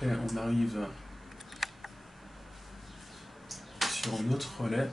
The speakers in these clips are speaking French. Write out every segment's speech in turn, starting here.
après, on arrive sur un autre relais.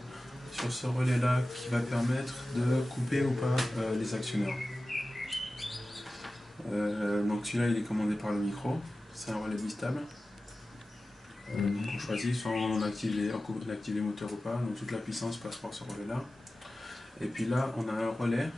Sur ce relais-là qui va permettre de couper ou pas euh, les actionneurs. Euh, donc celui-là, il est commandé par le micro. C'est un relais bistable. Euh, donc on choisit soit on active, les, on active les moteurs ou pas. Donc toute la puissance passe par ce relais-là. Et puis là, on a un relais.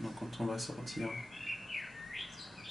Donc quand on va sortir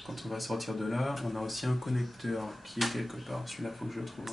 quand on va sortir de là, on a aussi un connecteur qui est quelque part. Celui-là, il faut que je le trouve.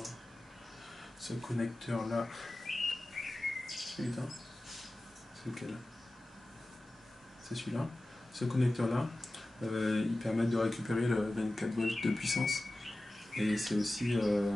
Ce connecteur-là. Celui-là. C'est lequel C'est celui-là. Ce connecteur-là, euh, il permet de récupérer le 24 volts de puissance. Et c'est aussi. Euh,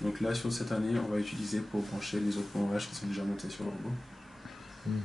donc là, sur cette année, on va utiliser pour brancher les autres branchages qui sont déjà montés sur le robot. Mhm.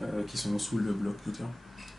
Euh, qui sont sous le bloc moteur.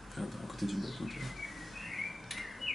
Enfin, à côté du bloc moteur.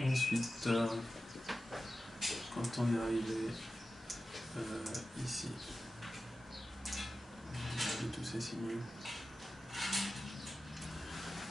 Ensuite, euh, quand on est arrivé euh, ici, tous ces signaux.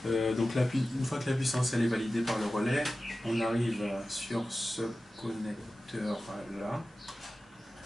Euh, donc la, une fois que la puissance elle est validée par le relais, on arrive euh, sur ce connecteur là.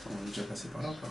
On est déjà passé par là ou pas?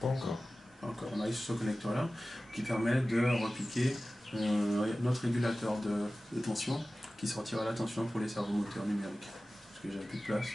Pas encore. Pas encore. On arrive sur ce connecteur là qui permet de repiquer euh, notre régulateur de, de tension qui sortira la tension pour les servomoteurs numériques. Parce que j'ai plus de place.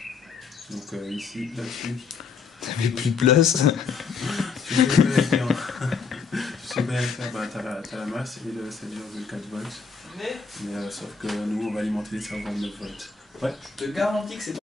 Donc euh, ici, là-dessus, T'avais plus de place? Sur BFR, sur BFR bah, t'as la, t'as la masse et le 7,4 volts. Mais Mais euh, sauf que nous, on va alimenter les serveurs en 9 volts. Ouais. je te garantis que c'est